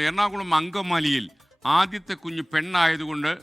എറണാകുളം അങ്കമാലിയിൽ ആദ്യത്തെ കുഞ്ഞ് പെണ്ണായതുകൊണ്ട്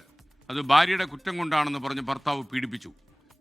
അത് ഭാര്യയുടെ കുറ്റം കൊണ്ടാണെന്ന് പറഞ്ഞ് ഭർത്താവ് പീഡിപ്പിച്ചു.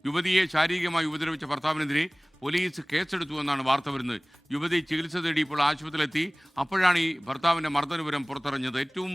യുവതിയെ ശാരീരികമായി ഉപദ്രവിച്ച ഭർത്താവിനെതിരെ പോലീസ് കേസെടുത്തു എന്നാണ് വാർത്ത വരുന്നത്. യുവതി ചികിത്സ തേടി ഇപ്പോൾ ആശുപത്രിയിലെത്തി. അപ്പോഴാണ് ഈ ഭർത്താവിന്റെ മർദ്ദനപുരം പുറത്തിറങ്ങിയത്. ഏറ്റവും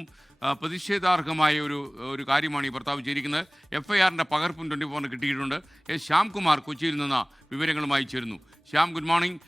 പ്രതിഷേധാർഹമായ ഒരു ഒരു കാര്യമാണ് ഈ ഭർത്താവ് ചെയ്തിരിക്കുന്നത്. എഫ് ഐ ആറിന്റെ പകർപ്പും ട്വന്റി ഫോറിന് കിട്ടിയിട്ടുണ്ട്. എസ് ശ്യാംകുമാർ കൊച്ചിയിൽ നിന്ന് വിവരങ്ങളുമായി ചേരുന്നു. Shyam good morning.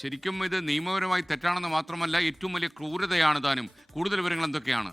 ശരിക്കും ഇത് നിയമപരമായി തെറ്റാണെന്ന് മാത്രമല്ല ഏറ്റവും വലിയ ക്രൂരതയാണ് താനും കൂടുതൽ വിവരങ്ങൾ എന്തൊക്കെയാണ്?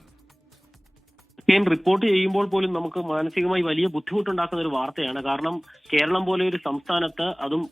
കെയിൻ റിപ്പോർട്ട് ചെയ്യുമ്പോൾ പോലും നമുക്ക് മാനസികമായി വലിയ ബുദ്ധിമുട്ടുണ്ടാക്കുന്ന ഒരു വാർത്തയാണ്. കാരണം കേരളം പോലെ ഒരു സംസ്ഥാനത്ത് അതും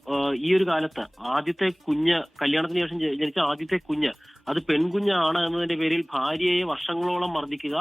ഈ ഒരു കാലത്ത് ആദ്യത്തെ കുഞ്ഞ് കല്യാണത്തിന് ശേഷം ജനിച്ച ആദ്യത്തെ കുഞ്ഞ് അത് പെൺകുഞ്ഞാണ് എന്നതിന്റെ പേരിൽ ഭാര്യയെ വർഷങ്ങളോളം മർദ്ദിക്കുക.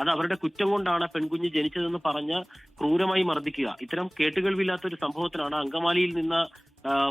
അത് അവരുടെ കുറ്റം കൊണ്ടാണ് പെൺകുഞ്ഞ് ജനിച്ചതെന്ന് പറഞ്ഞ് ക്രൂരമായി മർദ്ദിക്കുക. ഇത്തരം കേട്ടുകേൾവില്ലാത്ത ഒരു സംഭവത്തിനാണ് അങ്കമാലിയിൽ നിന്ന്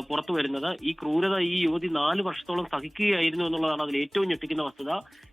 പുറത്തു വരുന്നത്. ഈ ക്രൂരത ഈ യുവതി നാല് വർഷത്തോളം സഹിക്കുകയായിരുന്നു എന്നുള്ളതാണ് അതിൽ ഏറ്റവും ഞെട്ടിക്കുന്ന വസ്തുത.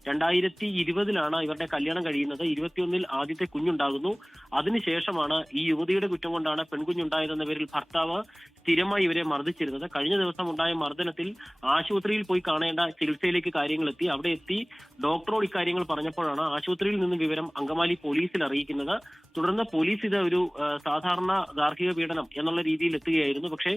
രണ്ടായിരത്തി ഇരുപതിലാണ് ഇവരുടെ കല്യാണം കഴിയുന്നത്. ഇരുപത്തിയൊന്നിൽ ആദ്യത്തെ കുഞ്ഞുണ്ടാകുന്നു. അതിനുശേഷമാണ് ഈ യുവതിയുടെ കുറ്റം കൊണ്ടാണ് പെൺകുഞ്ഞുണ്ടായതെന്ന പേരിൽ ഭർത്താവ് സ്ഥിരമായി ഇവരെ മർദ്ദിച്ചിരുന്നത്. കഴിഞ്ഞ ദിവസം ഉണ്ടായ മർദ്ദനത്തിൽ ആശുപത്രിയിൽ പോയി കാണേണ്ട ചികിത്സയിലേക്ക് കാര്യങ്ങൾ എത്തി അവിടെ എത്തി ഡോക്ടറോട് ഇക്കാര്യങ്ങൾ പറഞ്ഞപ്പോഴാണ് ആശുപത്രിയിൽ നിന്നും വിവരം അങ്കമാലി പോലീസിൽ അറിയിക്കുന്നത്. തുടർന്ന് പോലീസ് ഇത് ഒരു സാധാരണ ഗാർഹിക പീഡനം എന്നുള്ള രീതിയിൽ എത്തുകയായിരുന്നു. പക്ഷേ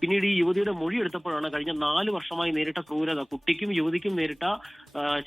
പിന്നീട് ഈ യുവതിയുടെ മൊഴി എടുത്തപ്പോഴാണ് കഴിഞ്ഞ നാല് വർഷമായി നേരിട്ട ക്രൂരത കുട്ടിക്കും യുവതിക്കും നേരിട്ട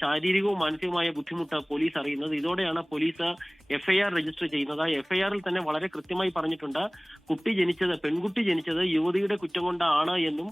ശാരീരികവും മാനസികവുമായ ബുദ്ധിമുട്ട് പോലീസ് അറിയുന്നത്. ഇതോടെയാണ് പോലീസ് എഫ്ഐആർ രജിസ്റ്റർ ചെയ്യുന്നത്. എഫ്ഐആറിൽ തന്നെ വളരെ കൃത്യമായി പറഞ്ഞിട്ടുണ്ട് കുട്ടി ജനിച്ചത് പെൺകുട്ടി ജനിച്ചത് യുവതിയുടെ കുറ്റം കൊണ്ടാണ് എന്നും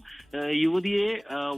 യുവതിയെ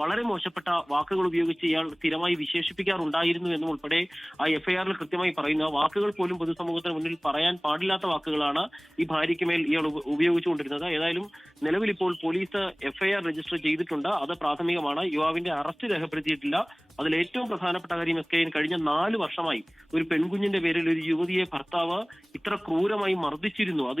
വളരെ മോശപ്പെട്ട വാക്കുകൾ ഉപയോഗിച്ച് ഇയാൾ സ്ഥിരമായി വിശേഷിപ്പിക്കാറുണ്ടായിരുന്നു എന്നും ഉൾപ്പെടെ ആ എഫ്ഐആറിൽ കൃത്യമായി പറയുന്നു. ആ വാക്കുകൾ പോലും പൊതുസമൂഹത്തിന് മുന്നിൽ പറയാൻ പാടില്ലാത്ത വാക്കുകളാണ് ഈ ഭാര്യയ്ക്ക് മേൽ ഇയാൾ ഉപയോഗിച്ചുകൊണ്ടിരുന്നത്. ഏതായാലും നിലവിൽ ഇപ്പോൾ പോലീസ് എഫ്ഐആർ രജിസ്റ്റർ ചെയ്തിട്ടുണ്ട്. അത് പ്രാഥമികമാണ്. യുവാവിന്റെ അറസ്റ്റ് രേഖപ്പെടുത്തിയിട്ടില്ല. അതിൽ ഏറ്റവും പ്രധാനപ്പെട്ട കാര്യം എസ് കെ കഴിഞ്ഞ നാല് വർഷമായി ഒരു പെൺകുഞ്ഞിന്റെ പേരിൽ ഒരു യുവതിയെ ഭർത്താവ് ഇത്ര ക്രൂരമായി മർദ്ദിച്ചിരുന്നു. അത്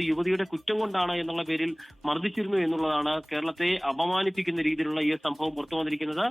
യുവതിയുടെ കുറ്റം കൊണ്ടാണ് എന്നുള്ള പേരിൽ മർദ്ദിച്ചിരുന്നു എന്നുള്ളതാണ് കേരളത്തെ അപമാനിപ്പിക്കുന്ന രീതിയിലുള്ള ഈ സംഭവം പുറത്തു വന്നിരിക്കുന്നത്.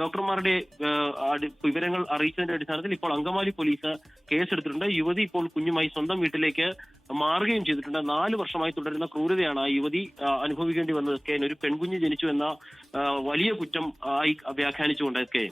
ഡോക്ടർമാരുടെ വിവരങ്ങൾ അറിയിച്ചതിന്റെ അടിസ്ഥാനത്തിൽ ഇപ്പോൾ അങ്കമാലി പോലീസ് കേസെടുത്തിട്ടുണ്ട്. യുവതി ഇപ്പോൾ കുഞ്ഞുമായി സ്വന്തം വീട്ടിലേക്ക് മാറുകയും ചെയ്തിട്ടുണ്ട്. നാല് വർഷമായി തുടരുന്ന ക്രൂരതയാണ് ആ യുവതി അനുഭവിക്കേണ്ടി വന്നത് എസ് കെ ഒരു പെൺകുഞ്ഞ് ജനിച്ചു എന്ന വലിയ കുറ്റം ആയി വ്യാഖ്യാനിച്ചുകൊണ്ട് കെ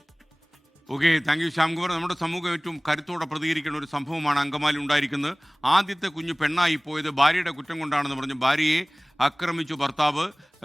ഓക്കെ താങ്ക് യു ശ്യാംകുമാർ. നമ്മുടെ സമൂഹം ഏറ്റവും കരുത്തോടെ പ്രതികരിക്കുന്ന ഒരു സംഭവമാണ് അങ്കമാലി ഉണ്ടായിരിക്കുന്നത്. ആദ്യത്തെ കുഞ്ഞ് പെണ്ണായി പോയത് ഭാര്യയുടെ കുറ്റം കൊണ്ടാണെന്ന് പറഞ്ഞു ഭാര്യയെ ആക്രമിച്ചു ഭർത്താവ്.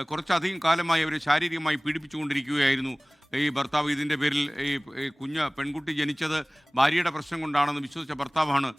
കുറച്ചധികം കാലമായി അവരെ ശാരീരികമായി പീഡിപ്പിച്ചുകൊണ്ടിരിക്കുകയായിരുന്നു. ഈ ഭർത്താവ് ഇതിന്റെ പേരിൽ ഈ കുഞ്ഞ് പെൺകുട്ടി ജനിച്ചത് ഭാര്യയുടെ പ്രശ്നം കൊണ്ടാണെന്ന് വിശ്വസിച്ച ഭർത്താവാണ്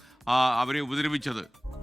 അവരെ ഉപദ്രവിച്ചത്.